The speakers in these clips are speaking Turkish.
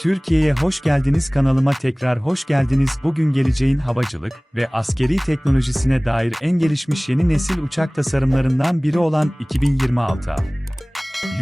Türkiye'ye hoş geldiniz kanalıma tekrar hoş geldiniz. Bugün geleceğin havacılık ve askeri teknolojisine dair en gelişmiş yeni nesil uçak tasarımlarından biri olan 2026 AV.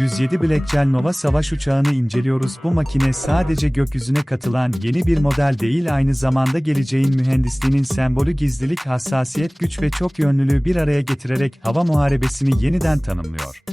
107 Blackgel Nova savaş uçağını inceliyoruz. Bu makine sadece gökyüzüne katılan yeni bir model değil aynı zamanda geleceğin mühendisliğinin sembolü gizlilik, hassasiyet, güç ve çok yönlülüğü bir araya getirerek hava muharebesini yeniden tanımlıyor.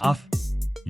AF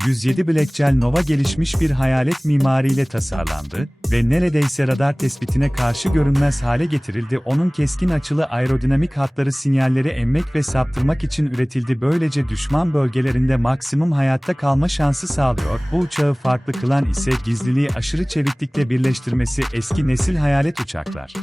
107 Blackgel Nova gelişmiş bir hayalet mimariyle tasarlandı ve neredeyse radar tespitine karşı görünmez hale getirildi. Onun keskin açılı aerodinamik hatları sinyalleri emmek ve saptırmak için üretildi. Böylece düşman bölgelerinde maksimum hayatta kalma şansı sağlıyor. Bu uçağı farklı kılan ise gizliliği aşırı çeviklikle birleştirmesi eski nesil hayalet uçaklar.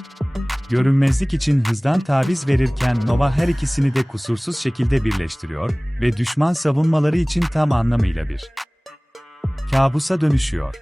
Görünmezlik için hızdan taviz verirken Nova her ikisini de kusursuz şekilde birleştiriyor ve düşman savunmaları için tam anlamıyla bir kabusa dönüşüyor.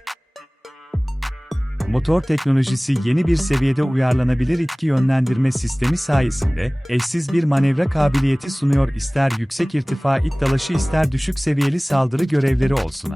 Motor teknolojisi yeni bir seviyede uyarlanabilir itki yönlendirme sistemi sayesinde eşsiz bir manevra kabiliyeti sunuyor ister yüksek irtifa it dalaşı ister düşük seviyeli saldırı görevleri olsun.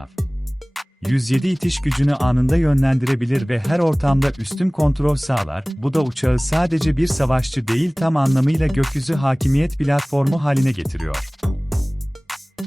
107 itiş gücünü anında yönlendirebilir ve her ortamda üstün kontrol sağlar. Bu da uçağı sadece bir savaşçı değil tam anlamıyla gökyüzü hakimiyet platformu haline getiriyor.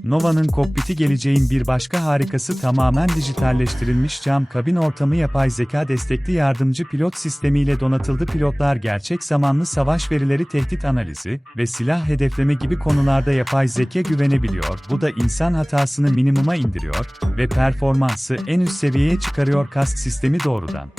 Nova'nın kokpiti geleceğin bir başka harikası tamamen dijitalleştirilmiş cam kabin ortamı yapay zeka destekli yardımcı pilot sistemiyle donatıldı. Pilotlar gerçek zamanlı savaş verileri tehdit analizi ve silah hedefleme gibi konularda yapay zeka güvenebiliyor. Bu da insan hatasını minimuma indiriyor ve performansı en üst seviyeye çıkarıyor kask sistemi doğrudan.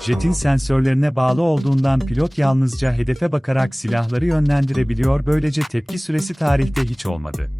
Jetin sensörlerine bağlı olduğundan pilot yalnızca hedefe bakarak silahları yönlendirebiliyor böylece tepki süresi tarihte hiç olmadı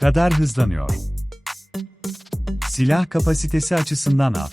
kadar hızlanıyor. Silah kapasitesi açısından av.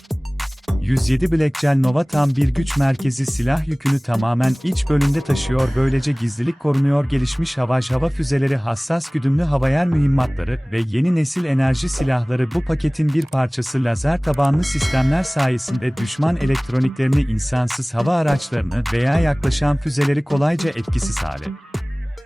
107 Blackgel Nova tam bir güç merkezi silah yükünü tamamen iç bölümde taşıyor böylece gizlilik korunuyor gelişmiş hava hava füzeleri hassas güdümlü havayer mühimmatları ve yeni nesil enerji silahları bu paketin bir parçası lazer tabanlı sistemler sayesinde düşman elektroniklerini insansız hava araçlarını veya yaklaşan füzeleri kolayca etkisiz hale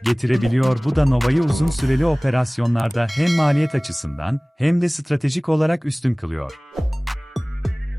getirebiliyor. Bu da Nova'yı uzun süreli operasyonlarda hem maliyet açısından hem de stratejik olarak üstün kılıyor.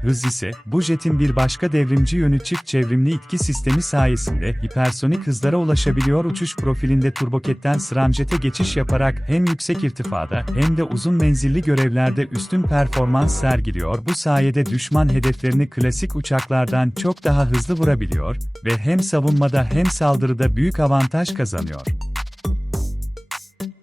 Hız ise, bu jetin bir başka devrimci yönü çift çevrimli itki sistemi sayesinde hipersonik hızlara ulaşabiliyor uçuş profilinde turboketten scramjete geçiş yaparak hem yüksek irtifada hem de uzun menzilli görevlerde üstün performans sergiliyor. Bu sayede düşman hedeflerini klasik uçaklardan çok daha hızlı vurabiliyor ve hem savunmada hem saldırıda büyük avantaj kazanıyor.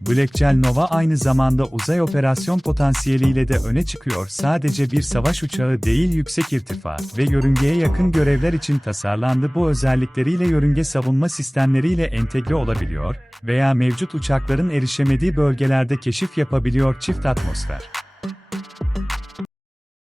Blackgel Nova aynı zamanda uzay operasyon potansiyeliyle de öne çıkıyor. Sadece bir savaş uçağı değil yüksek irtifa ve yörüngeye yakın görevler için tasarlandı. Bu özellikleriyle yörünge savunma sistemleriyle entegre olabiliyor veya mevcut uçakların erişemediği bölgelerde keşif yapabiliyor çift atmosfer